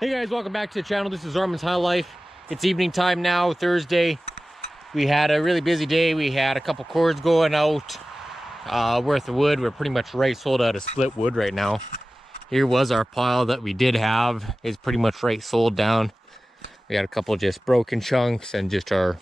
Hey guys, welcome back to the channel. This is Armands High Life. It's evening time now, Thursday. We had a really busy day. We had a couple cords going out uh, worth of wood. We're pretty much right sold out of split wood right now. Here was our pile that we did have. It's pretty much right sold down. We got a couple just broken chunks and just our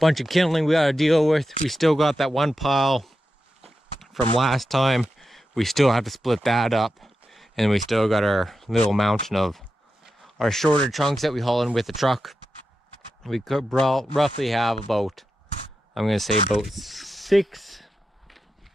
bunch of kindling we got to deal with. We still got that one pile from last time. We still have to split that up. And we still got our little mountain of our shorter chunks that we haul in with the truck. We could roughly have about, I'm gonna say about six,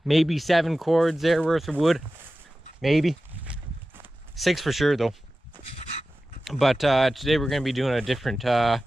maybe seven cords there worth of wood. Maybe. Six for sure though. But uh, today we're gonna be doing a different uh,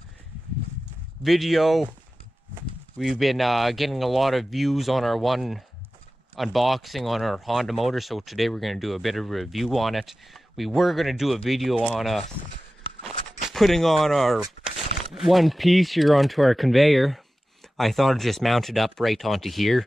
video. We've been uh, getting a lot of views on our one unboxing on our Honda motor. So today we're gonna do a bit of a review on it. We were gonna do a video on a putting on our one piece here onto our conveyor. I thought it just mounted up right onto here,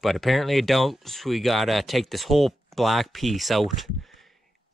but apparently it don't. So we gotta take this whole black piece out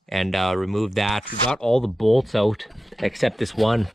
and uh, remove that. We got all the bolts out except this one.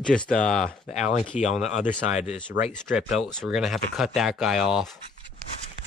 Just uh, the Allen key on the other side is right stripped out, so we're gonna have to cut that guy off.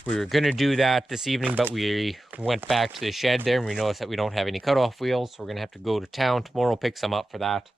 We were gonna do that this evening, but we went back to the shed there and we noticed that we don't have any cutoff wheels. So we're gonna have to go to town tomorrow, pick some up for that.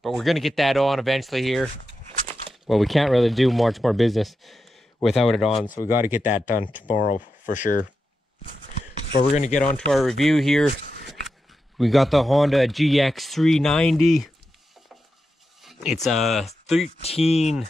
But we're gonna get that on eventually here. Well, we can't really do much more business without it on. So we gotta get that done tomorrow for sure. But we're gonna get on to our review here. We got the Honda GX390. It's a 13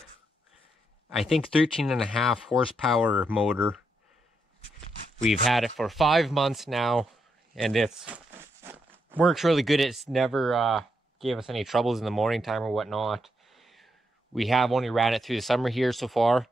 I think 13 and a half horsepower motor. We've had it for five months now and it's works really good. It's never uh, gave us any troubles in the morning time or whatnot. We have only ran it through the summer here so far.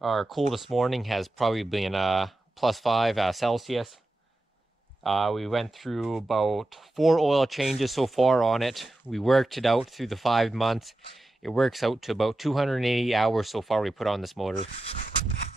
Our coldest morning has probably been uh, plus five uh, Celsius. Uh, we went through about four oil changes so far on it. We worked it out through the five months it works out to about 280 hours so far we put on this motor.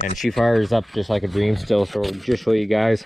And she fires up just like a dream still, so just show you guys.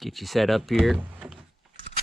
Get you set up here.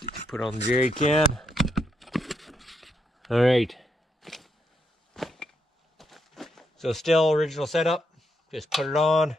Get you put on the jerry can. Alright. So still original setup. Just put it on.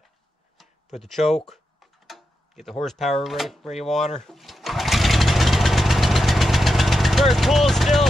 Put the choke. Get the horsepower right where you want her. First pull still.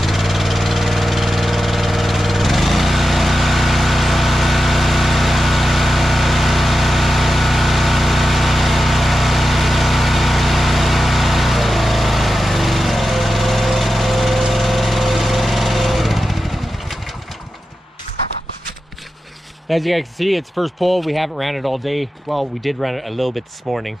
As you guys can see, it's first pull. We haven't ran it all day. Well, we did run it a little bit this morning,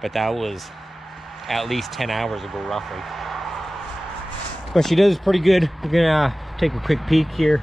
but that was at least 10 hours ago roughly. But she does pretty good. We're gonna uh, take a quick peek here.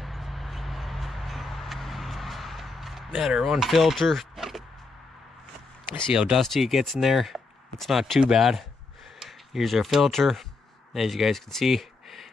At our one filter. See how dusty it gets in there. It's not too bad. Here's our filter. As you guys can see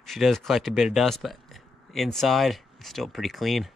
she does collect a bit of dust but inside it's still pretty clean.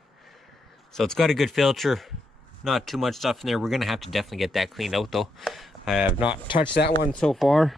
So it's got a good filter. Not too much stuff in there. We're gonna have to definitely get that cleaned out though I have not touched that one so far.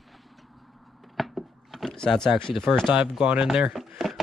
So that's actually the first time I've gone in there.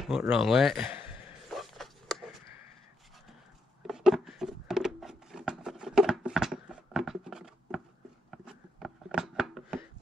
Went wrong way.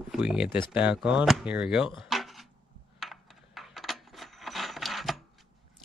If we can get this back on, here we go.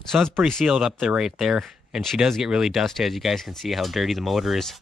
So that's pretty sealed up there right there. And she does get really dusty as you guys can see how dirty the motor is.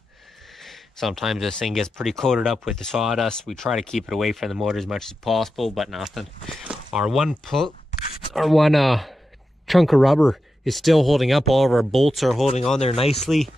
Sometimes this thing gets pretty coated up with the sawdust. We try to keep it away from the motor as much as possible, but nothing. Our one our one uh, chunk of rubber is still holding up. All of our bolts are holding on there nicely.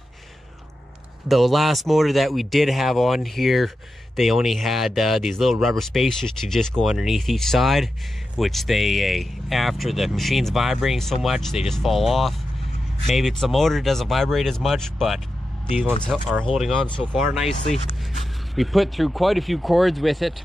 The last motor that we did have on here, they only had uh, these little rubber spacers to just go underneath each side, which they, uh, after the machine's vibrating so much, they just fall off. Maybe it's the motor doesn't vibrate as much, but these ones are holding on so far nicely. We put through quite a few cords with it.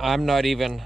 I'm not even,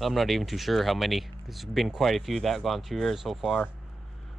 I'm not even too sure how many. There's been quite a few that have gone through here so far.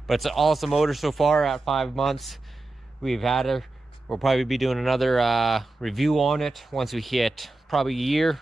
But it's an awesome motor so far at five months. We've had her. We'll probably be doing another uh, review on it once we hit probably a year.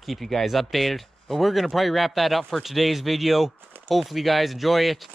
Keep you guys updated. But we're going to probably wrap that up for today's video. Hopefully you guys enjoy it.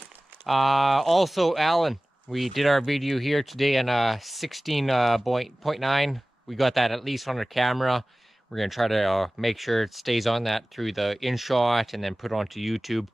Uh, also, Alan, we did our video here today on uh, 16.9. Uh, we got that at least on our camera. We're going to try to uh, make sure it stays on that through the InShot and then put it onto YouTube.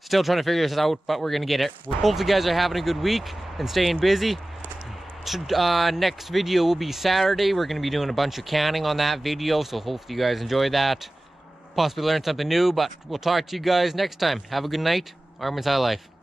Still trying to figure this out, but we're going to get it. Hopefully you guys are having a good week and staying busy. Uh, next video will be Saturday. We're going to be doing a bunch of canning on that video, so hopefully you guys enjoy that. Possibly learn something new, but we'll talk to you guys next time. Have a good night. Armands High Life.